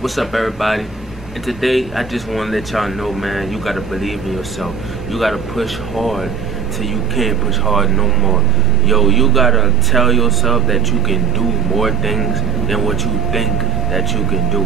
What's up, everybody? And today, I just want to let y'all know, man, you gotta believe in yourself. You gotta push hard till you can't push hard no more. Yo, you gotta tell yourself that you can do more things than what you think that you can do.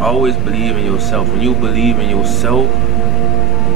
Always believe in yourself. When you believe in yourself,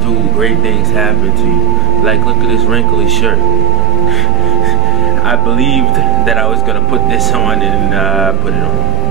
do great things happen to you. Like, look at this wrinkly shirt. I believed that I was gonna put this on and uh, put it on.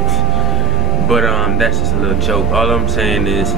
But um, that's just a little joke. All I'm saying is,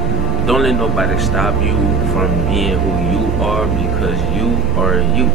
don't let nobody stop you from being who you are because you are you.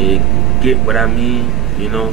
You get what I mean? You know.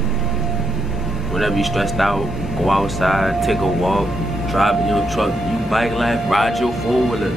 Whenever you stressed out, go outside, take a walk, drive in your truck. You bike life, ride your four wheeler.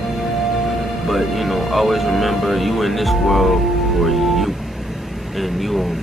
But you know, always remember you in this world for you, and you on